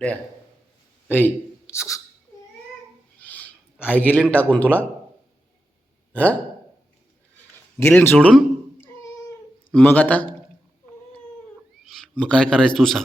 द्या ऐ आई गेलीन टाकून तुला? हा? गेलीन सोडून? मग आता? मग काय करायचं तू सांग.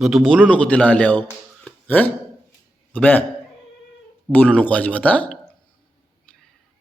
मग तू बोलू नको तिला आल्यावर. हां? बया बोलू नको अजिबात हा?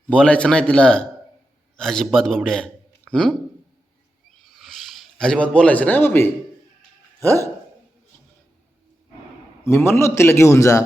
बोलायचं नाही तिला. अजिबात बाबड्या. अजिबात बोलायचं नाही बाबी. हां? मी म्हणलो तिला घेऊन जा.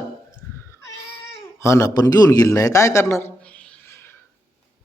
हा ना पण घेऊन गेली नाही. काय करणार?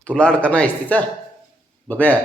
तुला अडका नाहीस तिचा? बब्या.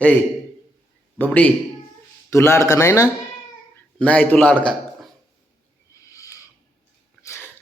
ए बबडी तुला अडका नाही ना? नाही तुला अडका.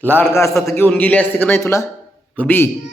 लाडका असता तर घेऊन गेली असती का नाही तुला? बबी.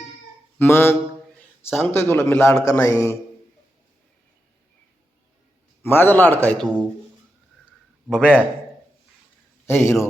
मग? सांगतोय तुला मी लाडका नाही. माझा लाडका आहे तू. बब्या. हे हिरो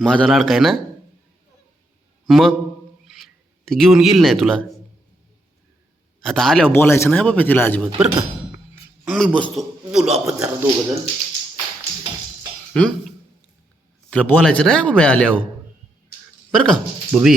माझा लाडका आहे ना? मग? ते घेऊन गेली नाही तुला? आता आल्यावर बोलायचं नाही बाबा तिला अजिबात बरं का? मी बसतो बोलू आपण जरा दोघं जण. तिला बोलायचं नाही बाबा आल्यावर. बरं का? बबी.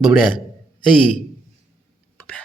बबड्या ऐ बब्या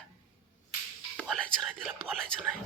बोलायचं नाही तिला बोलायचं नाही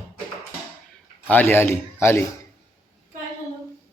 आली आली आली.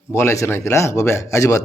बोलायचं नाही तिला बब्या अजिबात.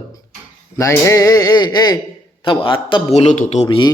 नाही ए ए ए ए थांब आत्ता बोलत होतो मी.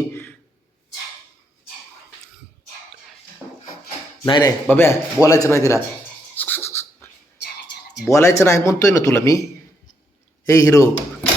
नाही नाही बब्या बोलायचं नाही तिला. बोलायचं नाही म्हणतोय ना तुला मी. हे हिरो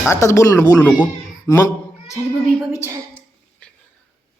आताच बोललो ना बोलू नको. मग? चल बबी बबी चल.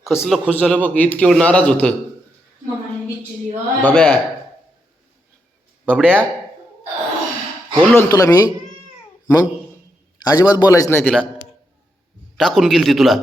कसलं खुश झालं बघ इतके वेळ नाराज होतं. बाब्या बाबड्या? बोललो ना तुला मी. मग? अजिबात बोलायचं नाही तिला. टाकून गेलती तुला.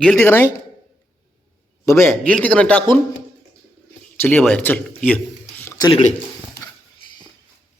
गेलती का नाही? बाब्या गेलती का नाही टाकून? चल ये बाहेर चल ये. चल इकडे.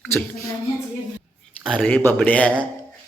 चल. अरे बाबड्या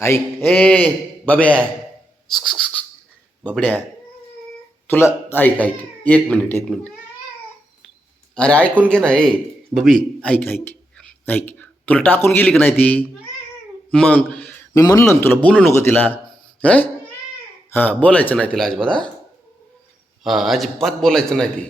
ऐक. ए बाब्या बाबड्या तुला ऐक ऐक. एक मिनिट एक मिनिट. अरे ऐकून घे ना ए बबी ऐक ऐक ऐक. तुला टाकून गेली का नाही ती? मग मी म्हणलो ना तुला बोलू नको तिला. हां? हां बोलायचं नाही तिला अजिबात हां? अजिबात बोलायचं नाही ती.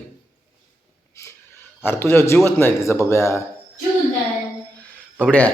अरे तुझ्यावर जीवच नाही तिचा बब्या. बबड्या.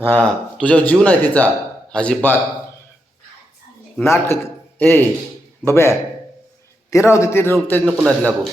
हां तुझ्यावर जीव नाही तिचा अजिबात. नाटक ए बब्या. ते राहू दे ते राहू ते नको नाही लागू.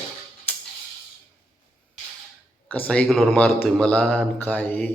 कसा इग्नोर मारतोय मला काय?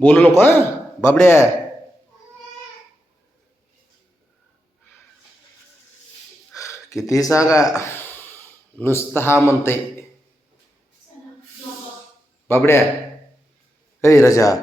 बोलू नको हा? बाबड्या. किती सांगा? नुसतं हा म्हणते बाबड्या. हे रजा.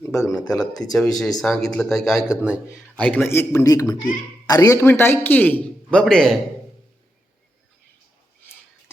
बघ ना त्याला तिच्याविषयी सांगितलं काही काय ऐकत नाही. ऐक ना एक मिनिट एक मिनिट. अरे एक मिनिट ऐक की बाबड्या.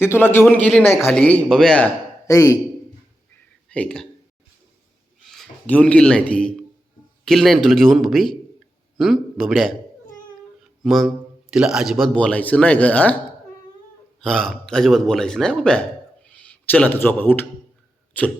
ती तुला घेऊन गेली नाही खाली बब्या. ऐ हे का? घेऊन गेली नाही ती. गेली नाही तुला घेऊन बबी? बबड्या. मग तिला अजिबात बोलायचं नाही ग हा हां अजिबात बोलायचं नाही बब्या. चल आता झोपा उठ. चल.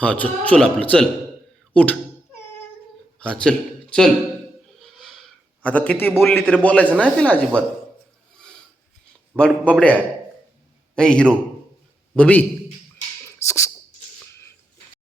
हां चल चल आपलं चल. उठ. हां चल चल. आता किती बोलली तरी बोलायचं नाही तिला अजिबात. बड बबड्या ऐ हिरो बबी